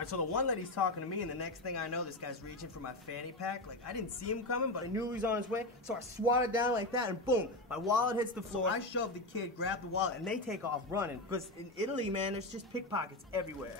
All right, so the one that he's talking to me, and the next thing I know, this guy's reaching for my fanny pack. Like, I didn't see him coming, but I knew he was on his way, so I swatted down like that, and boom, my wallet hits the floor. I shove the kid, grab the wallet, and they take off running. Because in Italy, man, there's just pickpockets everywhere.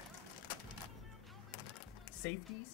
Safetyz,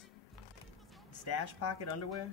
stash pocket underwear.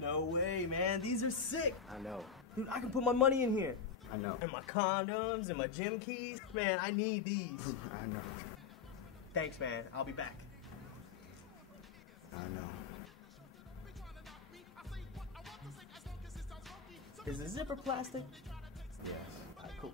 No way, man. These are sick. I know. Dude, I can put my money in here. I know. And my condoms and my gym keys. Man, I need these. I know. Thanks, man. I'll be back. I know. Is the zipper plastic? Yes. Alright, cool.